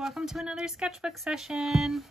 welcome to another sketchbook session.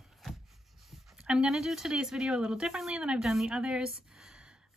I'm going to do today's video a little differently than I've done the others.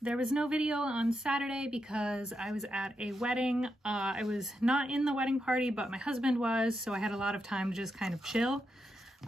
There was no video on Saturday because I was at a wedding. Uh, I was not in the wedding party, but my husband was, so I had a lot of time to just kind of chill.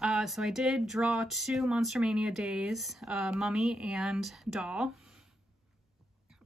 Uh, so I did draw two Monster Mania days, uh, Mummy and Doll.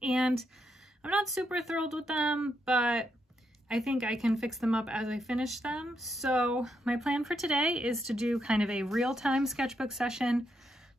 And I'm not super thrilled with them, but I think I can fix them up as I finish them. So my plan for today is to do kind of a real-time sketchbook session.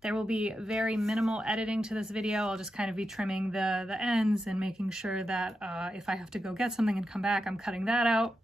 There will be very minimal editing to this video. I'll just kind of be trimming the, the ends and making sure that uh, if I have to go get something and come back, I'm cutting that out.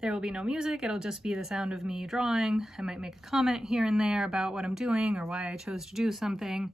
There will be no music. It'll just be the sound of me drawing. I might make a comment here and there about what I'm doing or why I chose to do something.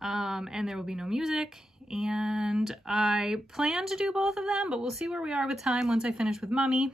Um, and there will be no music and I plan to do both of them, but we'll see where we are with time once I finish with Mummy.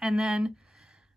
And then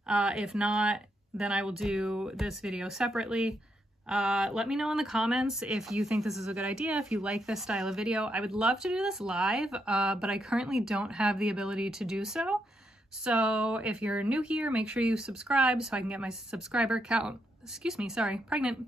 uh, if not, then I will do this video separately. Uh, let me know in the comments if you think this is a good idea, if you like this style of video. I would love to do this live, uh, but I currently don't have the ability to do so. So if you're new here, make sure you subscribe so I can get my subscriber count. Excuse me, sorry, pregnant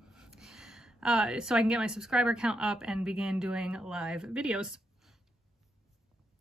uh, so I can get my subscriber count up and begin doing live videos.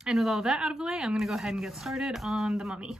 And with all that out of the way, I'm going to go ahead and get started on the mummy.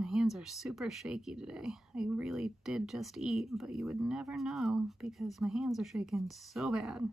My hands are super shaky today. I really did just eat, but you would never know because my hands are shaking so bad.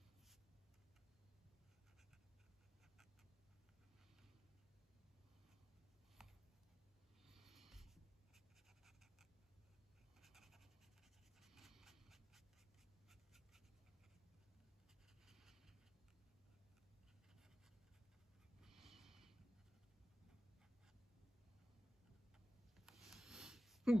Hmm.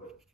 but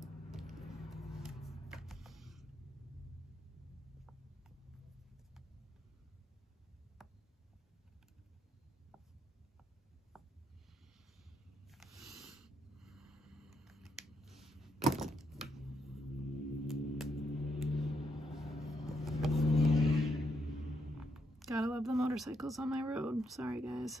motorcycles on my road. Sorry, guys.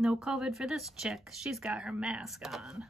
No COVID for this chick. She's got her mask on.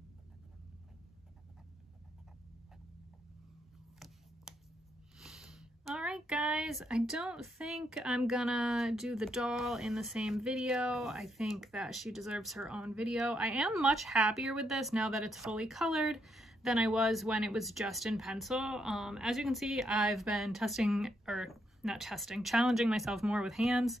All right, guys, I don't think I'm gonna do the doll in the same video. I think that she deserves her own video. I am much happier with this now that it's fully colored than I was when it was just in pencil. Um, as you can see, I've been testing, or not testing, challenging myself more with hands.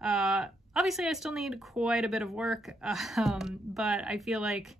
Uh, obviously, I still need quite a bit of work, um, but I feel like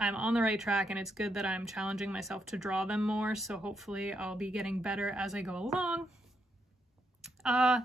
I'm on the right track and it's good that I'm challenging myself to draw them more. So hopefully I'll be getting better as I go along. Uh,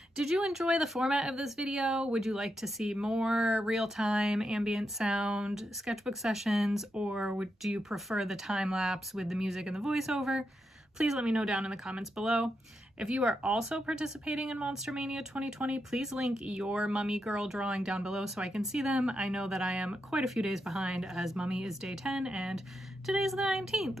did you enjoy the format of this video? Would you like to see more real-time ambient sound sketchbook sessions or would, do you prefer the time lapse with the music and the voiceover? Please let me know down in the comments below. If you are also participating in Monster Mania 2020, please link your Mummy Girl drawing down below so I can see them. I know that I am quite a few days behind as Mummy is day 10 and today's the 19th,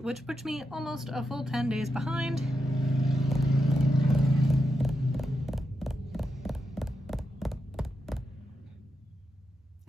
which puts me almost a full 10 days behind.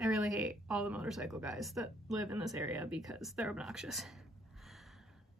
I really hate all the motorcycle guys that live in this area because they're obnoxious.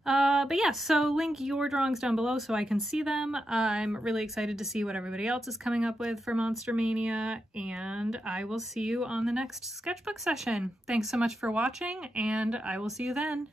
Uh, but yeah, so link your drawings down below so I can see them. I'm really excited to see what everybody else is coming up with for Monster Mania, and I will see you on the next sketchbook session. Thanks so much for watching, and I will see you then.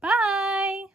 Bye!